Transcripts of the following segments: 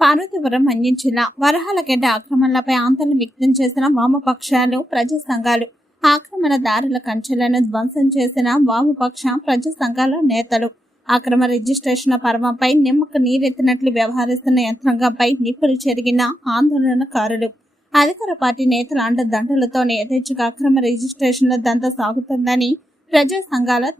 పార్వతీపురం అందించిన వరహాలగడ్డ ఆక్రమణలపై ఆందోళన వ్యక్తం చేసిన వామపక్షాలు ప్రజా సంఘాలు ఆక్రమణదారుల కంచెలను ధ్వంసం చేసిన వామపక్ష ప్రజా సంఘాల నేతలు. అక్రమ రిజిస్ట్రేషన్ పర్వంపై నిమ్మకు నీరెత్తినట్లు వ్యవహరిస్తున్న యంత్రాంగంపై నిప్పులు చెరిగిన ఆందోళనకారులు. అధికార పార్టీ నేతల అండదండలతో యథేచ్ఛగా అక్రమ రిజిస్ట్రేషన్ల దంత సాగుతుందని ప్రజా సంఘాల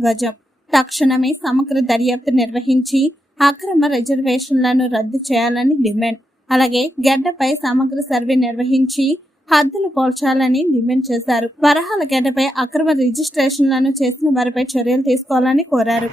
ధ్వజం. తక్షణమే సమగ్ర దర్యాప్తు నిర్వహించి అక్రమ రిజర్వేషన్లను రద్దు చేయాలని డిమాండ్. అలాగే గడ్డపై సమగ్ర సర్వే నిర్వహించి హద్దులు పోల్చాలని డిమాండ్ చేశారు. వరహాల గడ్డపై అక్రమ రిజిస్ట్రేషన్లను చేసిన వారిపై చర్యలు తీసుకోవాలని కోరారు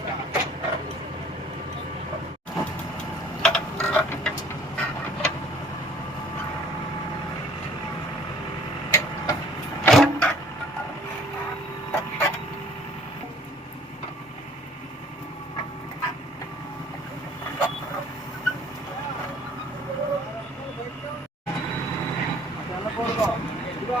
వెళ్ళకూడదు ఇదిగో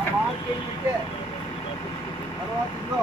ఆ మార్కింగ్ ఇచ్చే తర్వాత ఇదిగో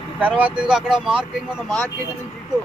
ఈ తర్వాత ఇదిగో అక్కడ మార్కింగ్ ఉంది. మార్కింగ్ నుంచి ఇటు.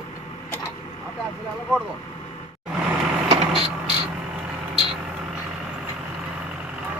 అంటే అసలు వెళ్ళకూడదు.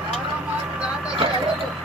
ఎవరో మార్క్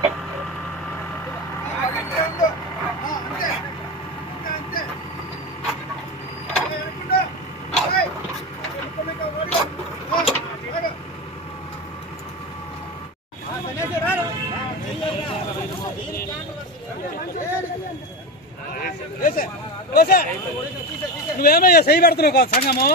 నువ్వేమయ్యా సై పెడుతున్నావు కదా సంగము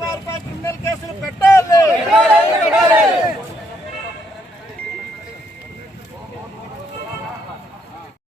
వారిపై క్రిమినల్ కేసులు పెట్టాలి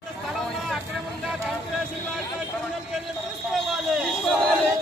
స్థలంలో అక్రమంగా కంపివేసిన వారిపై క్రిమినల్ చర్యలు తీసుకోవాలి.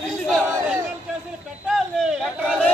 క్రిమినల్ కేసులు పెట్టాలి. క్రిమినల్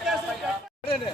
కేసులు పెట్టాలి.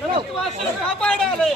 ప్రభుత్వాస్తులు కాపాడాలి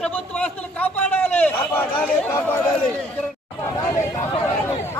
ప్రభుత్వాస్తులు కాపాడాలి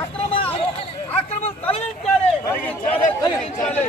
అక్రమ అక్రమం తొలగించాలి తొలగించాలి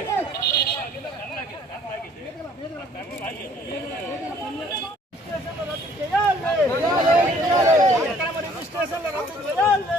అక్రమ రిజిస్ట్రేషన్లు రద్దు చేయాలి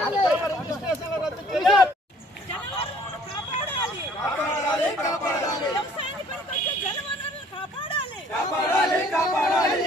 అక్రమ రిజిస్ట్రేషన్లు రద్దు చేయాలి జనవనరులను కాపాడాలి కాపాడాలి వ్యవసాయానికి పనికొచ్చే జనవనరులను కాపాడాలి కాపాడాలి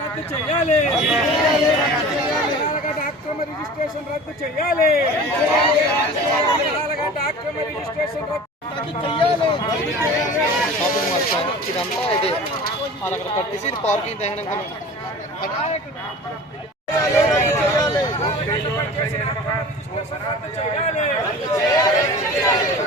రద్దు చేయాలి జనాలగడ్డ అక్రమ రిజిస్ట్రేషన్ రద్దు చేయాలి జనాలగడ్డ అక్రమ రిజిస్ట్రేషన్ రద్దు షాపింగ్ మాల్ ఇదంతా ఇది వాళ్ళు అక్కడ కట్టేసి ఇది పార్కింగ్ తగిన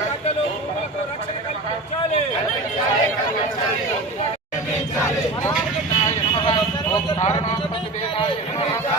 గడ్డలు భూములకు రక్షణ కల్పించాలి అక్రమంగా కంచి వేసిన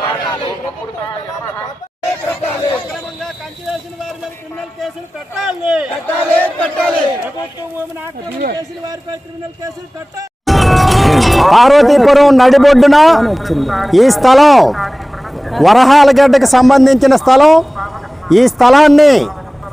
వారి మీద క్రిమినల్ కేసులు పెట్టాలి పెట్టాలి పెట్టాలి ప్రభుత్వం భూమిని ఆక్రమణ చేసిన వారిపై క్రిమినల్ కేసులు పెట్టాలి పార్వతీపురం నడిబొడ్డున ఈ స్థలం వరహాలగడ్డకు సంబంధించిన స్థలం. ఈ స్థలాన్ని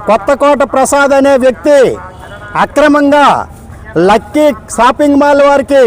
కొత్తకోట ప్రసాద్ అనే వ్యక్తి అక్రమంగా లక్కీ షాపింగ్ మాల్ వారికి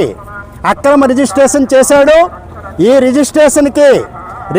అక్రమ రిజిస్ట్రేషన్ చేశాడు. ఈ రిజిస్ట్రేషన్కి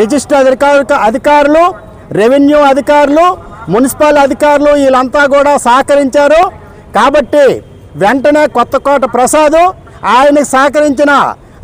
రిజిస్టర్ అధికారులు అధికారులు రెవెన్యూ అధికారులు మున్సిపల్ అధికారులు వీళ్ళంతా కూడా సహకరించారు. కాబట్టి వెంటనే కొత్తకోట ప్రసాద్ ఆయనకు సహకరించిన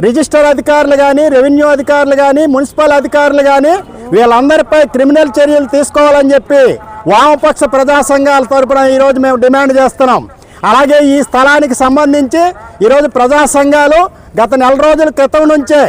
రిజిస్టర్ అధికారులు కానీ రెవెన్యూ అధికారులు కానీ మున్సిపల్ అధికారులు కానీ వీళ్ళందరిపై క్రిమినల్ చర్యలు తీసుకోవాలని చెప్పి వామపక్ష ప్రజా సంఘాల తరపున ఈరోజు మేము డిమాండ్ చేస్తున్నాం. అలాగే ఈ స్థలానికి సంబంధించి ఈరోజు ప్రజా సంఘాలు గత నెల రోజుల క్రితం నుంచే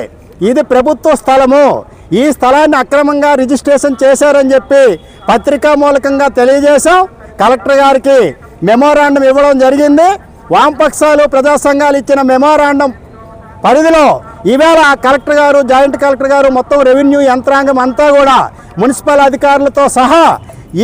ఇది ప్రభుత్వ స్థలము. ఈ స్థలాన్ని అక్రమంగా రిజిస్ట్రేషన్ చేశారని చెప్పి పత్రికా మూలకంగా తెలియజేశాం. కలెక్టర్ గారికి మెమోరాండం ఇవ్వడం జరిగింది. వామపక్షాలు ప్రజా సంఘాలు ఇచ్చిన మెమోరాండం పరిధిలో ఈవేళ కలెక్టర్ గారు జాయింట్ కలెక్టర్ గారు మొత్తం రెవెన్యూ యంత్రాంగం అంతా కూడా మున్సిపల్ అధికారులతో సహా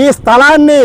ఈ స్థలాన్ని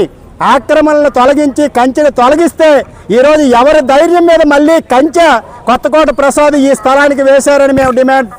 ఆక్రమణలు తొలగించి కంచెను తొలగిస్తే ఈరోజు ఎవరి ధైర్యం మీద మళ్ళీ కంచె కొత్తకోట ప్రసాద్ ఈ స్థలానికి వేశారని మేము డిమాండ్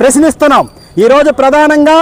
ప్రశ్నిస్తున్నాం. ఈరోజు ప్రధానంగా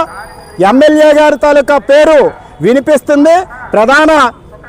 ఎమ్మెల్యే గారి తాలూకా పేరు వినిపిస్తుంది. ప్రధాన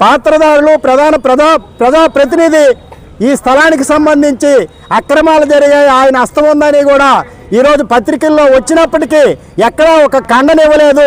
పాత్రదారులు ప్రధాన ప్రజా ప్రజాప్రతినిధి ఈ స్థలానికి సంబంధించి అక్రమాలు జరిగాయి. ఆయన అస్తం ఉందని కూడా ఈరోజు పత్రికల్లో వచ్చినప్పటికీ ఎక్కడా ఒక కండనివ్వలేదు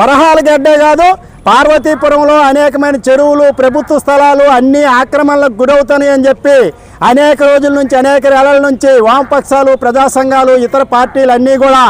వరహాల గడ్డే కాదు పార్వతీపురంలో అనేకమైన చెరువులు ప్రభుత్వ స్థలాలు అన్నీ ఆక్రమణలకు గురవుతాయి అని చెప్పి అనేక రోజుల నుంచి అనేక నెలల నుంచి వామపక్షాలు ప్రజా సంఘాలు ఇతర పార్టీలు అన్నీ కూడా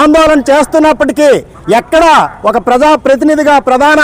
ఆందోళన చేస్తున్నప్పటికీ ఎక్కడ ఒక ప్రజాప్రతినిధిగా ప్రధాన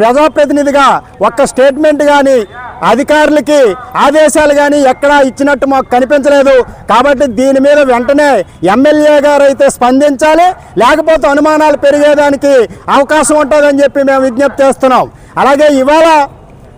ప్రజాప్రతినిధిగా ఒక్క స్టేట్మెంట్ కానీ అధికారులకి ఆదేశాలు కానీ ఎక్కడా ఇచ్చినట్టు మాకు కనిపించలేదు. కాబట్టి దీని మీద వెంటనే ఎమ్మెల్యే గారు అయితే స్పందించాలి లేకపోతే అనుమానాలు పెరిగేదానికి అవకాశం ఉంటుందని చెప్పి మేము విజ్ఞప్తి చేస్తున్నాం. అలాగే ఇవాళ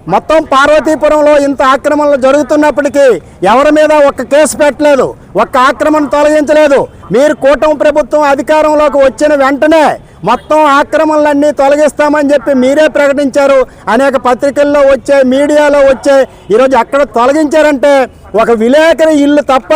మొత్తం పార్వతీపురంలో ఇంత ఆక్రమణలు జరుగుతున్నప్పటికీ ఎవరి మీద ఒక్క కేసు పెట్టలేదు ఒక్క ఆక్రమణ తొలగించలేదు. మీరు కూటమి ప్రభుత్వం అధికారంలోకి వచ్చిన వెంటనే మొత్తం ఆక్రమణలన్నీ తొలగిస్తామని చెప్పి మీరే ప్రకటించారు. అనేక పత్రికల్లో వచ్చే మీడియాలో వచ్చే ఈరోజు ఎక్కడ తొలగించారంటే ఒక విలేకరి ఇల్లు తప్ప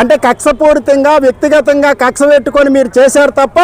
అంటే కక్షపూరితంగా వ్యక్తిగతంగా కక్ష పెట్టుకొని మీరు చేశారు తప్ప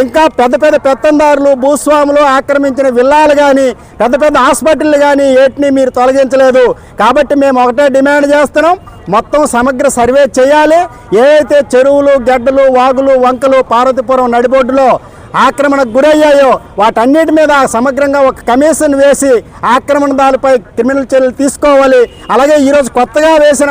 ఇంకా పెద్ద పెద్ద పెత్తందారులు భూస్వాములు ఆక్రమించిన విల్లాలు కానీ పెద్ద పెద్ద హాస్పిటళ్ళు కానీ ఏటిని మీరు తొలగించలేదు. కాబట్టి మేము ఒకటే డిమాండ్ చేస్తున్నాం. మొత్తం సమగ్ర సర్వే చేయాలి. ఏవైతే చెరువులు గడ్డలు వాగులు వంకలు పార్వతీపురం నడిబొడ్డులో ఆక్రమణకు గురయ్యాయో వాటన్నిటి మీద సమగ్రంగా ఒక కమిషన్ వేసి ఆక్రమణదారులపై క్రిమినల్ చర్యలు తీసుకోవాలి. అలాగే ఈరోజు కొత్తగా వేసిన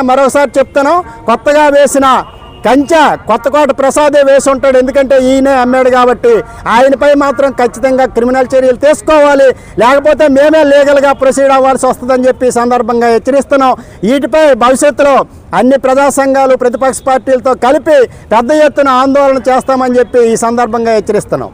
మరోసారి చెప్తాను. కొత్తగా వేసిన కంచె కొత్తకోట ప్రసాదే వేసి ఉంటాడు ఎందుకంటే ఈయనే అమ్మాడు కాబట్టి ఆయనపై మాత్రం ఖచ్చితంగా క్రిమినల్ చర్యలు తీసుకోవాలి. లేకపోతే మేమే లీగల్గా ప్రొసీడ్ అవ్వాల్సి వస్తుందని చెప్పి సందర్భంగా హెచ్చరిస్తున్నాం. వీటిపై భవిష్యత్తులో అన్ని ప్రజా సంఘాలు ప్రతిపక్ష పార్టీలతో కలిపి పెద్ద ఎత్తున ఆందోళన చేస్తామని చెప్పి ఈ సందర్భంగా హెచ్చరిస్తున్నాం.